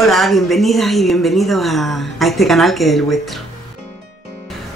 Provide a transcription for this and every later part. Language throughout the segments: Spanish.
Hola, bienvenidas y bienvenidos a, este canal que es el vuestro.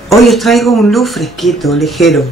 Hoy os traigo un look fresquito, ligero,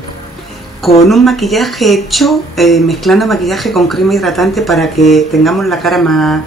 con un maquillaje hecho, eh, mezclando maquillaje con crema hidratante para que tengamos la cara más,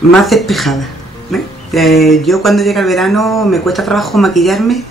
más despejada. ¿eh? Eh, yo cuando llega el verano me cuesta trabajo maquillarme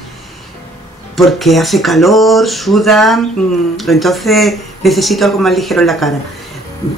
porque hace calor, suda, mm, entonces necesito algo más ligero en la cara.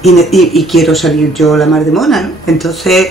Y, quiero salir yo la mar de mona, ¿no? Entonces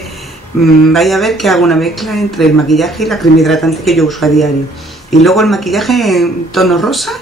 vais a ver que hago una mezcla entre el maquillaje y la crema hidratante que yo uso a diario. Y luego el maquillaje en tono rosa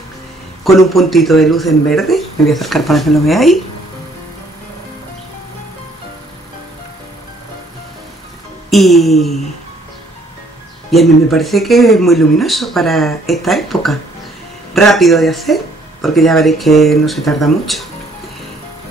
con un puntito de luz en verde. Me voy a acercar para que lo veáis. Y, y a mí me parece que es muy luminoso para esta época. Rápido de hacer, porque ya veréis que no se tarda mucho.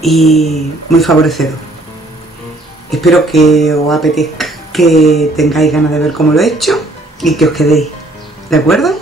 Y muy favorecedor. Espero que os apetezca, que tengáis ganas de ver cómo lo he hecho y que os quedéis. ¿De acuerdo?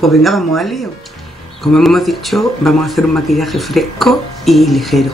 Pues venga, vamos al lío. Como hemos dicho, vamos a hacer un maquillaje fresco y ligero.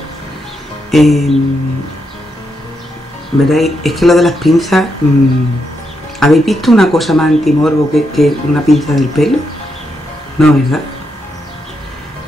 Em, Veréis, es que lo de las pinzas. mm, ¿Habéis visto una cosa más antimorbo que, que una pinza del pelo? No, ¿verdad?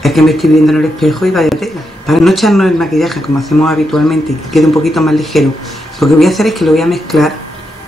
Es que me estoy viendo en el espejo y vaya tela. Para no echarnos el maquillaje como hacemos habitualmente y que quede un poquito más ligero, lo que voy a hacer es que lo voy a mezclar.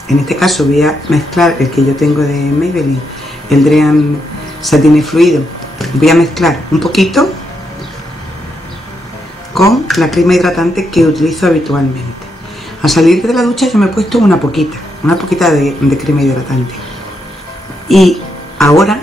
En este caso voy a mezclar el que yo tengo de Maybelline, el Dream Satine Fluido. Voy a mezclar un poquito con la crema hidratante que utilizo habitualmente. Al salir de la ducha yo me he puesto una poquita, una poquita de, de crema hidratante. Y ahora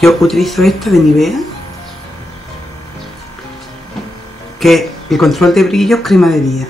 yo utilizo esta de Nivea, que el control de brillo crema de día.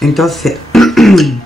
Entonces,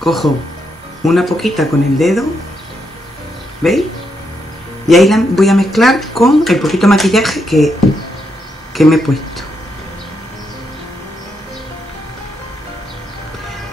cojo una poquita con el dedo, ¿veis? Y ahí la voy a mezclar con el poquito maquillaje que, que me he puesto.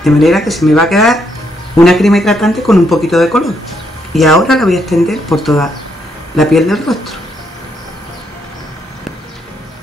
De manera que se me va a quedar una crema hidratante con un poquito de color. Y ahora la voy a extender por toda la piel del rostro.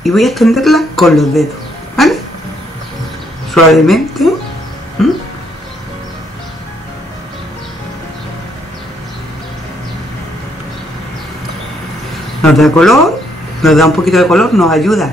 Y voy a extenderla con los dedos, ¿vale? Suavemente. Nos da color, nos da un poquito de color, nos ayuda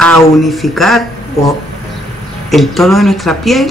a unificar el tono de nuestra piel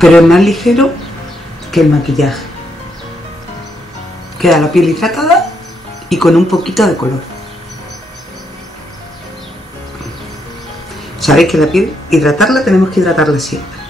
pero es más ligero que el maquillaje. Queda la piel hidratada y con un poquito de color. Sabéis que la piel, hidratarla, tenemos que hidratarla siempre.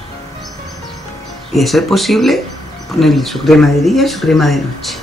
Y a ser posible, ponerle su crema de día y su crema de noche.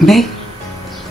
¿Veis?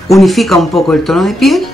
Unifica un poco el tono de piel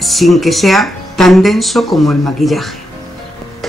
sin que sea tan denso como el maquillaje.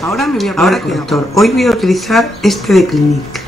Ahora me voy a poner corrector. Hoy voy a utilizar este de Clinique.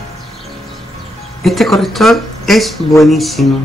Este corrector es buenísimo.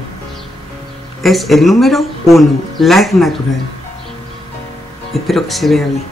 Es el número 1, Light Natural. Espero que se vea bien.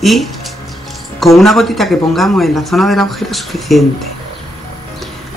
Y con una gotita que pongamos en la zona de la ojera es suficiente.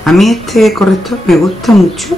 A mí este corrector me gusta mucho.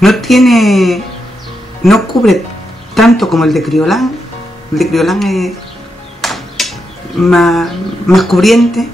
No tiene. no cubre tanto como el de Criolan. El de Criolan es más, más cubriente,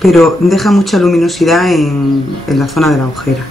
pero deja mucha luminosidad en, en la zona de la ojera.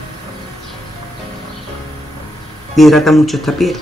Hidrata mucho esta piel.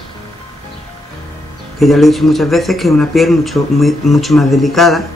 Que ya lo he dicho muchas veces que es una piel mucho, muy- mucho más delicada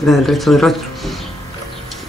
que la del resto del rostro.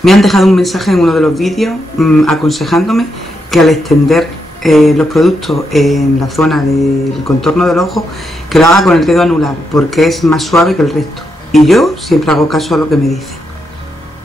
Me han dejado un mensaje en uno de los vídeos mm, aconsejándome que al extender eh, los productos en la zona del contorno del ojo, que lo haga con el dedo anular, porque es más suave que el resto. Y yo siempre hago caso a lo que me dicen.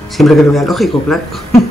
Siempre que lo vea lógico, claro.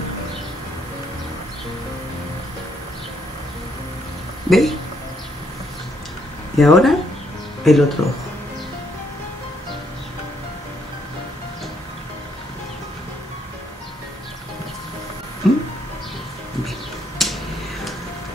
¿Veis? Y ahora el otro ojo.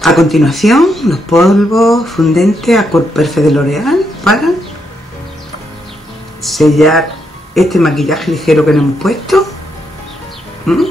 A continuación, los polvos fundentes Aqua Perfect de L'Oreal para sellar este maquillaje ligero que nos hemos puesto. ¿Mm?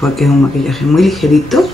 Porque es un maquillaje muy ligerito.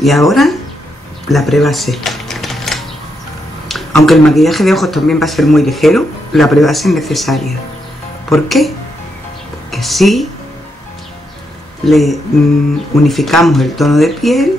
Y ahora la prebase. Aunque el maquillaje de ojos también va a ser muy ligero, la prebase es necesaria. ¿Por qué? Porque así le mm, unificamos el tono de piel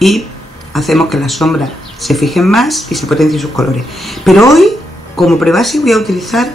y hacemos que las sombras se fijen más y se potencien sus colores. Pero hoy, como prebase, voy a utilizar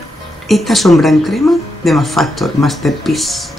esta sombra en crema de Max Factor Masterpiece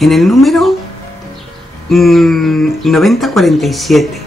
en el número 9047.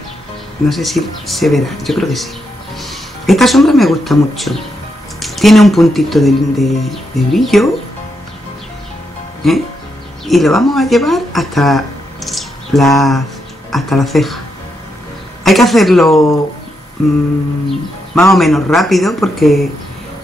Mm, no sé si se verá, yo creo que sí. Esta sombra me gusta mucho. Tiene un puntito de, brillo. ¿eh? Y lo vamos a llevar hasta la, hasta la ceja. Hay que hacerlo mm, más o menos rápido porque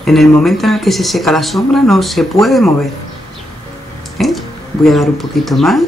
en el momento en el que se seca la sombra no se puede mover. ¿eh? Voy a dar un poquito más.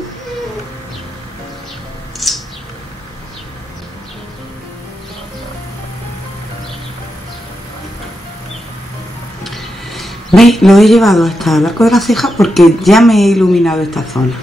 ¿Veis? Lo he llevado hasta el arco de la ceja porque ya me he iluminado esta zona.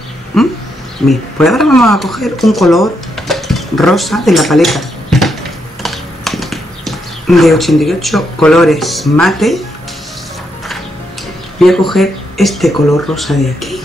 Bien, pues ahora vamos a coger un color rosa de la paleta. De 88 colores mate. Voy a coger este color rosa de aquí.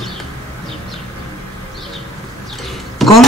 Con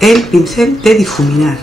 el pincel de difuminar.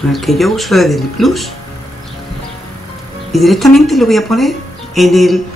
Con el que yo uso de Deli Plus. Y directamente lo voy a poner en el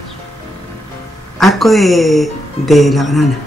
arco de, de la banana.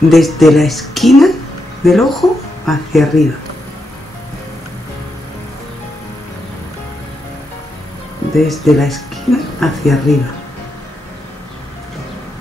Desde la esquina del ojo hacia arriba desde la esquina hacia arriba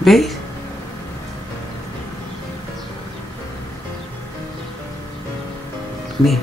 ¿veis? bien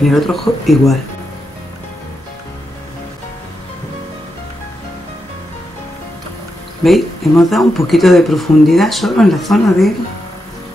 en el otro ojo igual ¿Veis? Hemos dado un poquito de profundidad solo en la zona del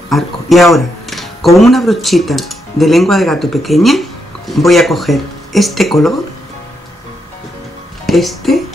arco. Y ahora, con una brochita de lengua de gato pequeña, voy a coger este color, este,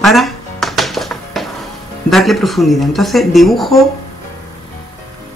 para darle profundidad. Entonces dibujo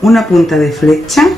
una punta de flecha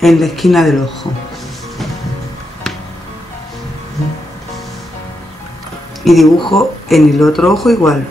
en la esquina del ojo. y dibujo en el otro ojo igual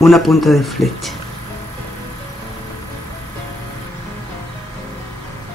una punta de flecha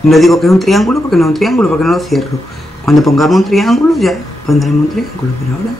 no digo que es un triángulo porque no es un triángulo porque no lo cierro cuando pongamos un triángulo ya pondremos un triángulo pero ahora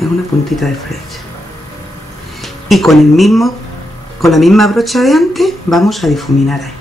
es una puntita de flecha y con el mismo con la misma brocha de antes vamos a difuminar ahí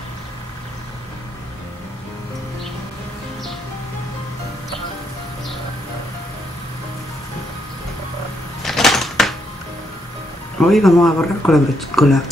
Hoy vamos a borrar con la, con la,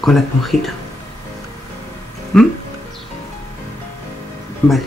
con la esponjita. ¿Mm? Vale.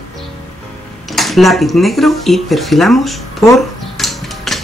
Lápiz negro y perfilamos por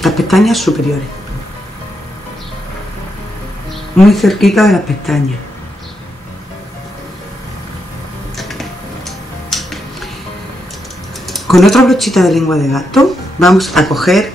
las pestañas superiores. Muy cerquita de las pestañas. Con otra brochita de lengua de gato vamos a coger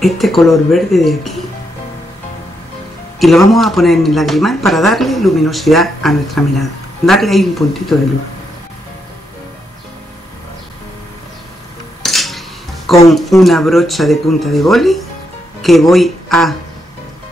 este color verde de aquí y lo vamos a poner en el lagrimal para darle luminosidad a nuestra mirada, darle ahí un puntito de luz. Con una brocha de punta de boli que voy a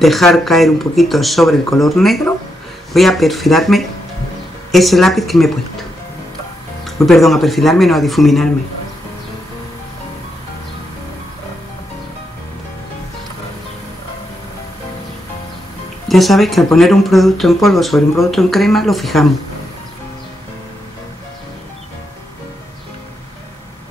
dejar caer un poquito sobre el color negro, voy a perfilarme ese lápiz que me he puesto. Perdón, a perfilarme, no a difuminarme. Ya sabéis que al poner un producto en polvo sobre un producto en crema lo fijamos.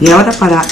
Y ahora para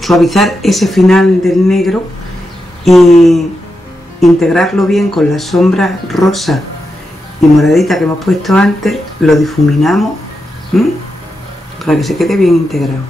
suavizar ese final del negro y integrarlo bien con la sombra rosa y moradita que hemos puesto antes, lo difuminamos para que se quede bien integrado.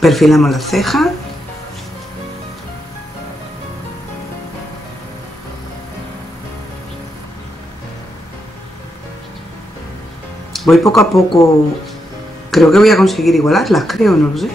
Perfilamos las cejas. Voy poco a poco, creo que voy a conseguir igualarlas, creo, no lo sé.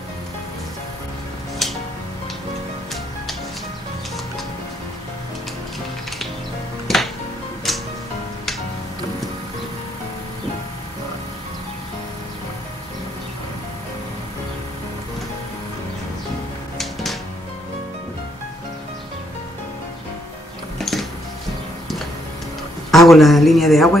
hago la línea de agua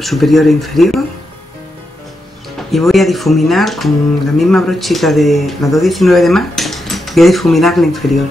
superior e inferior. Y voy a difuminar con la misma brochita de la 219 de más voy a difuminar la inferior.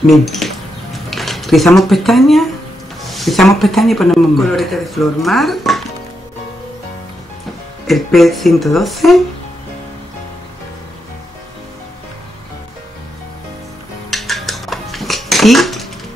Bien. Rizamos pestañas rizamos pestañas y ponemos colorete de flor mar. El P112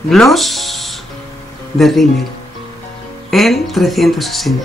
gloss de Rimmel el 360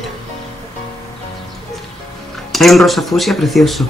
hay un rosa fusia precioso.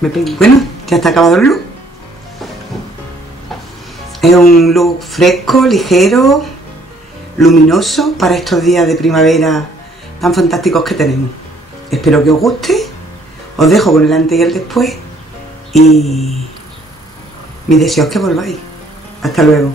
Bueno ya está acabado el look. Es un look fresco ligero luminoso para estos días de primavera tan fantásticos que tenemos. Espero que os guste. Os dejo con el antes y el después y mi deseo es que volváis. Hasta luego.